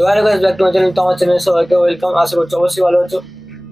তো hello guys back to my channel তো আমার চ্যানেলে সবাইকে ওয়েলকাম আশা করছি অবশ্যই ভালো আছো।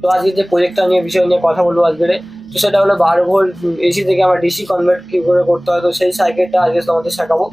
তো আজকে যে প্রজেক্টটা নিয়ে, বিষয় নিয়ে কথা বলব আজকে। তো সেটা হলো বারো ভোল্ট এসি থেকে আমরা ডিসি কনভার্ট কী করে করতে হয়, তো সেই সার্কিটটা আজকে তোমাদের শেখাবো।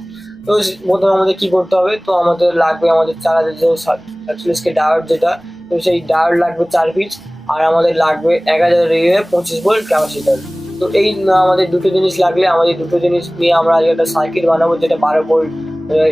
তো প্রথমে আমাদের কী করতে হবে, তো আমাদের লাগবে আমাদের চার হাজার যে সাতচল্লিশ কে ডায়োড যেটা, তো সেই ডায়োড লাগবে চার পিস আর আমাদের লাগবে এক হাজার রিয়ে পঁচিশ ভোল্ট ক্যাপাসিটার তো এই, আমাদের দুটো জিনিস লাগলে আমাদের দুটো জিনিস নিয়ে আমরা আজকে একটা সার্কিট বানাবো, যেটা বারো ভোল্ট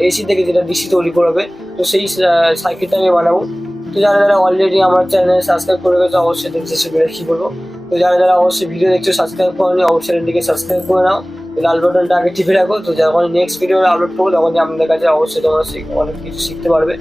এসি থেকে যেটা ডিসি তৈরি করবে, তো সেই সার্কিটটা আমি বানাবো। তো যারা যারা অলরেডি আমার চ্যানেল সাবস্ক্রাইব করে গেছে, অবশ্যই দেখছে সেগুলো কী বলব? তো যারা যারা অবশ্যই ভিডিও দেখছ সাবস্ক্রাইব করে নিও অবশ্যই চ্যানেলটিকে সাবস্ক্রাইব করে নাও। লাল বাটনটা আগে টিপে রাখো, তো যখন নেক্সট ভিডিও আপলোড করব তখন আপনাদের কাছে অবশ্যই তোমরা অনেক কিছু শিখতে পারবে।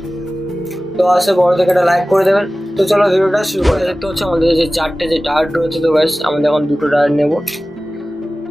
তো আসে বড় থেকে একটা লাইক করে দেবেন। তো চলো ভিডিওটা শুরু করে দেখতে হচ্ছে আমাদের যে চারটে যে ডার্ট রয়েছে, তো ব্যাস, আমাদের এখন দুটো টায়ার নেব।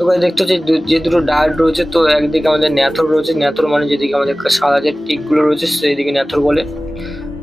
তো ভাই দেখতে হচ্ছে যে দুটো ডার্ট রয়েছে, তো একদিকে আমাদের ন্যাথর রয়েছে। ন্যাথর মানে যেদিকে আমাদের সাদা যে টিকগুলো রয়েছে সেই দিকে ন্যাথর বলে।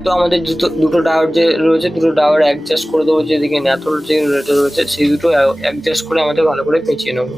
তো আমাদের দুটো দুটো ডায়োড যে রয়েছে, দুটো ডায়োড অ্যাডজাস্ট করে দেবো, যেদিকে ন্যাথর যে রয়েছে সেই দুটো অ্যাডজাস্ট করে আমাদের ভালো করে পেঁচিয়ে নেব।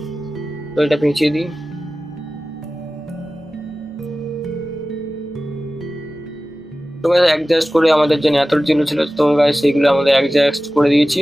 তো এটা পেঁচিয়ে দিই। তো গাইস অ্যাডজাস্ট করে আমাদের যে ন্যাথর যেগুলো ছিল তো সেইগুলো আমাদের অ্যাডজাস্ট করে দিয়েছি।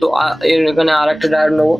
তো এর এখানে আর একটা ডায়োড নেব।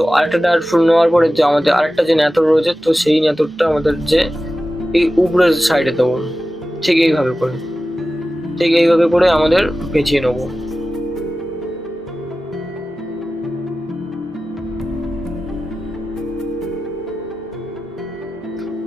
তো আরেকটা ডায়োড ফুল নেওয়ার পরে যে আমাদের আরেকটা যে ন্যাথর রয়েছে, তো সেই ন্যাথরটা আমাদের যে এই উপরের সাইডে দেবো। ঠিক এইভাবে করে। ঠিক এইভাবে করে আমাদের পেঁচিয়ে নেব।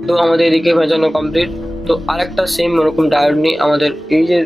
তো আমাদের এদিকে ভেজানো কমপ্লিট তো আরেকটা সেম ওরকম ডায়োড নিয়ে আমাদের এই যে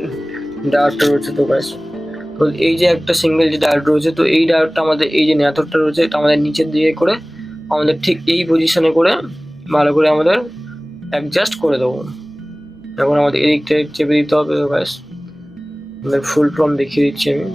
ডায়োডটা রয়েছে, তো ব্যাস তো এই যে একটা সিঙ্গেল যে ডায়োড রয়েছে, তো এই ডায়োডটা আমাদের, এই যে ন্যাথরটা রয়েছে, এটা আমাদের নিচের দিকে করে আমাদের ঠিক এই পজিশনে করে ভালো করে আমাদের অ্যাডজাস্ট করে দেবো। এখন আমাদের এদিকটা চেপে দিতে হবে, ব্যাস। আমাদের ফুল ফর্ম দেখিয়ে দিচ্ছি আমি।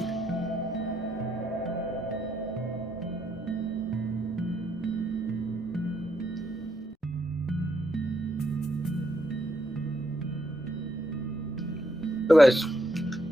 তো গাইস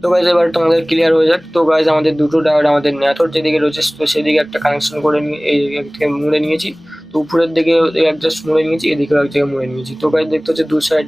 তো গাইজ এবার তোমাদের ক্লিয়ার হয়ে যাক। তো গাইজ আমাদের দুটো ডায়োড আমাদের ন্যাথর যেদিকে রয়েছে, তো সেদিকে একটা কানেকশন করে নিয়ে এই থেকে মুড়ে নিয়েছি। তো উপরের দিকে অ্যাডজাস্ট মুড়ে নিয়েছি এদিকে এক জায়গায় মুড়ে নিয়েছি। তো গাইজ দেখতে হচ্ছে দু সাইড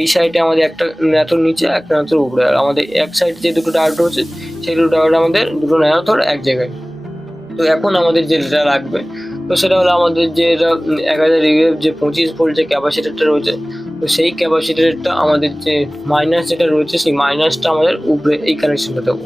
এই সাইডে আমাদের একটা ন্যাথর নিচে, একটা ন্যাথর উপরে। আর আমাদের এক সাইড যে দুটো ডায়োড রয়েছে, সেই দুটো ডায়োড আমাদের দুটো ন্যাথর এক জায়গায়। তো এখন আমাদের যেটা লাগবে, তো সেটা হলো আমাদের যে এক হাজার ইউএফ যে পঁচিশ ভোল্ট যে ক্যাপাসিটারটা রয়েছে তো সেই ক্যাপাসিটারটা আমাদের যে মাইনাস যেটা রয়েছে, সেই মাইনাসটা আমাদের উপরে এই কানেকশনটা দেবো।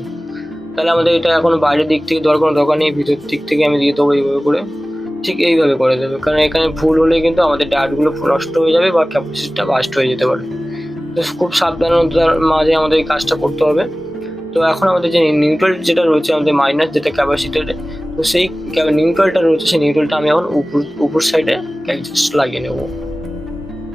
তাহলে আমাদের এটা এখন বাইরের দিক থেকে দেওয়ার কোনো দরকার নেই ভিতর দিক থেকে আমি দিয়ে দেবো এইভাবে করে। ঠিক এইভাবে করে দেবে, কারণ এখানে ভুল হলে কিন্তু আমাদের ডাটগুলো নষ্ট হয়ে যাবে বা ক্যাপাসিটিটা বাস্ট হয়ে যেতে পারে। তো খুব সাবধানতার মাঝে আমাদের এই কাজটা করতে হবে। তো এখন আমাদের যে নিউট্রাল যেটা রয়েছে, আমাদের মাইনাস যেটা ক্যাপাসিটারে তো সেই নিউট্রালটা রয়েছে, সেই নিউট্রালটা আমি এখন উপর উপর সাইডে লাগিয়ে নেব।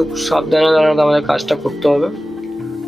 তো খুব সাবধানে দাঁড়ানো আমাদের কাজটা করতে হবে।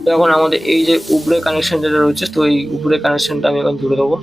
তো এখন আমাদের এই যে উপরে কানেকশন যেটা রয়েছে, তো এই উপরে কানেকশনটা আমি এখন জুড়ে দেবো।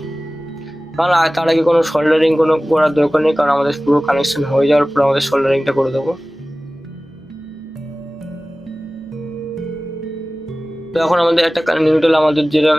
কারণ তার আগে কোনো সোল্ডারিং কোনো করার দরকার নেই, কারণ আমাদের পুরো কানেকশন হয়ে যাওয়ার পর আমাদের সোল্ডারিংটা করে দেবো। তো এখন আমাদের একটা নিউট্রাল আমাদের যেটা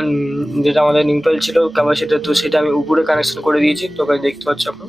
যেটা আমাদের নিউট্রাল ছিল ক্যাপাসিটি তো সেটা আমি উপরে কানেকশন করে দিয়েছি তোকে দেখতে পাচ্ছ এখন।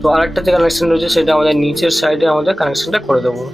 তো আরেকটা যে কানেকশন রয়েছে, সেটা আমাদের নিচের সাইডে আমাদের কানেকশনটা করে দেবো।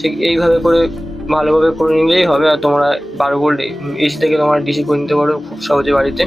ঠিক এইভাবে করে ভালোভাবে করে নিলেই হবে আর তোমরা বারো ভোল্ট এসি থেকে তোমরা ডিসি করে নিতে পারো খুব সহজে বাড়িতে।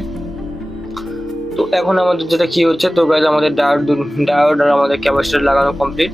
তো এখন আমাদের যেটা কি হচ্ছে, তো গাইজ আমাদের ডায়োড ডায়োড আর আমাদের ক্যাপাসিটার লাগানো কমপ্লিট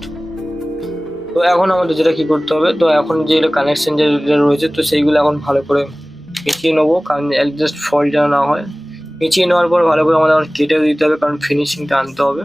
তো এখন আমাদের যেটা কি করতে হবে, তো এখন যে কানেকশন যে রয়েছে, তো সেইগুলো এখন ভালো করে পেঁচিয়ে নেব, কারণ অ্যাডজাস্ট ফল্ট যেন না হয়। পেঁচিয়ে নেওয়ার পর ভালো করে আমাদের কেটেও দিতে হবে, কারণ ফিনিশিংটা আনতে হবে।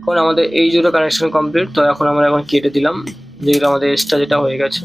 এখন আমাদের এই দুটো কানেকশন কমপ্লিট তো এখন আমরা এখন কেটে দিলাম। যেগুলো আমাদের এক্সট্রা যেটা হয়ে গেছে।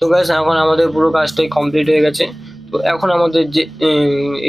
তো গ্যাস এখন আমাদের পুরো কাজটাই কমপ্লিট হয়ে গেছে। তো এখন আমাদের যে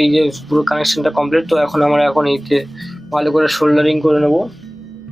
এই যে পুরো কানেকশনটা কমপ্লিট তো এখন আমরা এখন এইতে ভালো করে শোল্ডারিং করে নেব।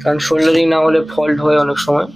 কারণ শোল্ডারিং না হলে ফল্ট হয় অনেক সময়।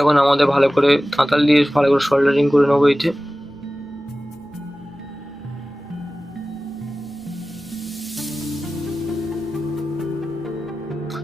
এখন আমাদের ভালো করে তাঁতাল দিয়ে ভালো করে শোল্ডারিং করে নেব এইতে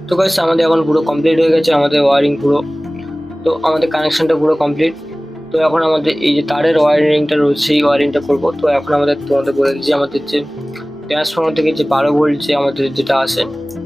তো গাইস আমাদের এখন পুরো কমপ্লিট হয়ে গেছে, আমাদের ওয়ারিং পুরো। তো আমাদের কানেকশনটা পুরো কমপ্লিট তো এখন আমাদের এই যে তারের ওয়ারিংটা রয়েছে, সেই ওয়ারিংটা করব। তো এখন আমাদের তোমাদের বলে দিচ্ছি, আমাদের যে ট্রান্সফর্মার থেকে যে বারো ভোল্ট যে আমাদের যেটা আছে,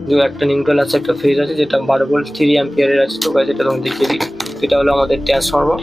যে একটা নিউট্রাল আছে, একটা ফেজ আছে, যেটা বারো ভোল্ট থ্রি অ্যাম্পিয়ারের আছে, তো গাইজ এটা তোমাকে দেখিয়ে দিই। এটা হলো আমাদের ট্রান্সফর্মার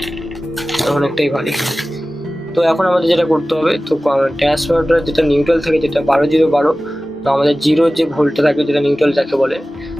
অনেকটাই ভারী তো এখন আমাদের যেটা করতে হবে, তো ট্রান্সফর্মারটা যেটা নিউট্রাল থাকে যেটা বারো জিরো বারো তো আমাদের জিরো যে ভোল্টটা থাকে, যেটা নিউট্রাল যাকে বলে,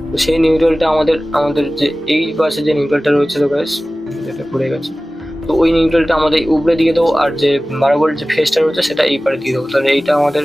তো সেই নিউট্রালটা আমাদের আমাদের যে এই পাশে যে নিউট্রালটা রয়েছে তো গাইজ যেটা পড়ে গেছে, তো ওই নিউট্রালটা আমাদের উপরে দিয়ে দেবো আর যে বারো ভোল্ট যে ফেসটা রয়েছে সেটা এই পারে দিয়ে দেবো। তাহলে এইটা আমাদের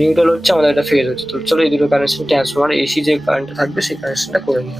নিউট্রাল হচ্ছে, আমাদের একটা ফেজ হচ্ছে। তো চলো এই দুটো কানেকশন ট্রান্সফর্মার এসি যে কারেন্টটা থাকবে সেই কানেকশনটা করে নিই।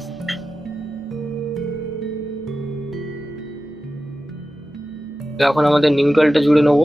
এখন আমাদের নিউট্রালটা জুড়ে নেব।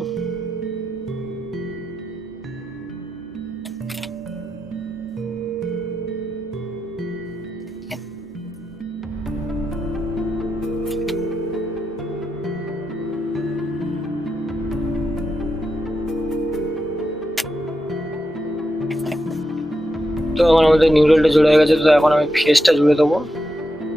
তো এখন আমাদের নিউট্রালটা জুড়ে গেছে, তো এখন আমি ফেসটা জুড়ে দেবো।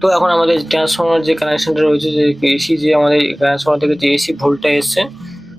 তো এখন আমাদের ট্রান্সফর্মার যে কানেকশনটা রয়েছে, যে এসি যে আমাদের ট্রান্সফর্মার থেকে যে এসি ভোল্টটা এসছে,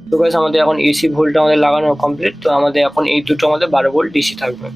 তো আমাদের এখন এসি ভোল্টটা আমাদের লাগানো কমপ্লিট তো আমাদের এখন এই দুটো আমাদের বারো ভোল্ট ডিসি থাকবে।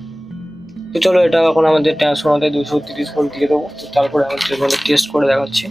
তো চলো এটা এখন আমাদের ট্রান্সফর্মারে দুশো তিরিশ ভোল্ট দিয়ে দেবো তো তারপরে আমাদের টেস্ট করে দেখাচ্ছি।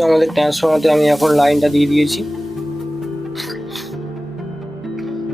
তো আমাদের ট্রান্সফর্মারতে আমি এখন লাইনটা দিয়ে দিয়েছি।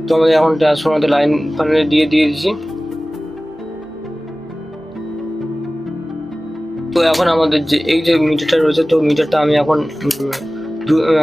তো আমাদের এখন ট্রান্সফর্মারতে লাইন প্যানেলে দিয়ে দিয়েছি। তো এখন আমাদের যে, এই যে মিটারটা রয়েছে, তো মিটারটা আমি এখন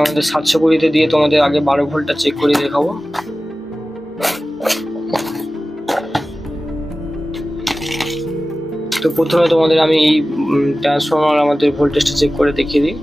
আমাদের সাতশো কুড়িতে দিয়ে তোমাদের আগে বারো ভোল্টটা চেক করে দেখাবো। তো প্রথমে তোমাদের আমি এই ট্রান্সফর্মার আমাদের ভোল্টেজটা চেক করে দেখিয়ে দিই।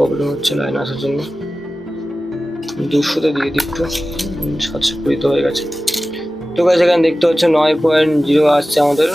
প্রবলেম হচ্ছে লাইন আসার জন্য। দুশোতে দিয়ে দিই একটু। সাতশো কুড়িতে হয়ে গেছে। তো গাছ এখানে দেখতে হচ্ছে নয় পয়েন্ট জিরো আসছে আমাদের।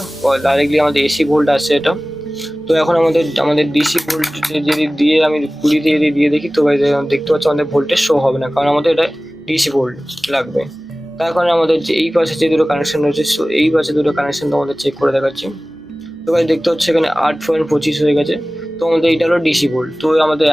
ডাইরেক্টলি আমাদের এসি ভোল্ট আসছে এটা। তো এখন আমাদের আমাদের ডিসি ভোল্ট যদি দিয়ে আমি কুড়ি দিয়ে দিয়ে দেখি, তো গাছ দেখতে পাচ্ছি আমাদের ভোল্টেজ শো হবে না, কারণ আমাদের এটা ডিসি ভোল্ট লাগবে। তার কারণে আমাদের যে এই পাশে যে দুটো কানেকশন রয়েছে এই পাশে দুটো কানেকশন তো আমাদের চেক করে দেখাচ্ছি। তো ভাই দেখতে হচ্ছে এখানে আট পয়েন্ট পঁচিশ হয়ে গেছে। তো আমাদের এইটা হলো ডিসি ভোল্ট তো আমাদের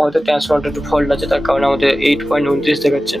হয়তো ট্রান্সফর্মারটা একটু ফল্ট আছে, তার কারণে আমাদের এইট পয়েন্ট উনত্রিশ দেখাচ্ছে।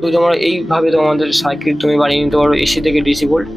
তো তোমরা এইভাবে তোমাদের সার্কিট তুমি বানিয়ে নিতে পারো এসি থেকে ডিসি ভোল্ট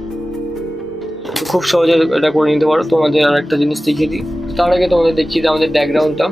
তো খুব সহজে এটা করে নিতে পারো। তোমাদের আর একটা জিনিস দেখিয়ে দিই। তার আগে তোমাদের দেখিয়ে দিই আমাদের ব্যাকগ্রাউন্ডটা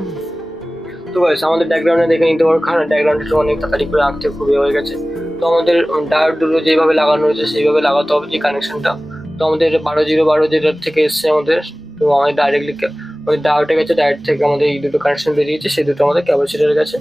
তো গাইস আমাদের ব্যাকগ্রাউন্ডে দেখে নিতে পারো। কারণ ব্যাকগ্রাউন্ডটা অনেক তাড়াতাড়ি করে আঁকতে খুবই হয়ে গেছে। তো আমাদের ডায়োড দুটো যেভাবে লাগানো হয়েছে, সেইভাবে লাগাতে হবে যে কানেকশনটা তো আমাদের বারো জিরো বারো যেটার থেকে এসছে আমাদের, তো আমাদের ডাইরেক্টলি আমাদের ডায়োডে গেছে ডায়োড থেকে আমাদের এই দুটো কানেকশন বেরিয়েছে, সেই দুটো আমাদের ক্যাপাসিটারের কাছে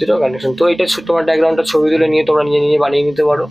দুটো কানেকশন তো এটা তোমার ডায়াগ্রামটা ছবি তুলে নিয়ে তোমরা নিজে নিজে বানিয়ে নিতে পারো।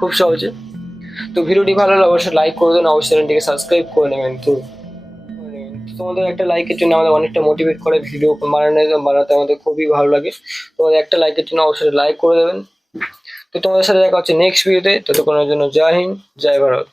খুব সহজে। তো ভিডিওটি ভালো লাগলে অবশ্যই লাইক করে দেন অবশ্যই চ্যানেলটিকে সাবস্ক্রাইব করে নেবেন। তো তোমাদের একটা লাইকের জন্য আমাদের অনেকটা মোটিভেট করে ভিডিও বানানো, বানাতে আমাদের খুবই ভালো লাগে। তোমাদের একটা লাইকের জন্য অবশ্যই লাইক করে দেবেন। তো তোমাদের সাথে দেখা হচ্ছে নেক্সট ভিডিওতে ততক্ষণের জন্য জয় হিন্দ, জয় ভারত।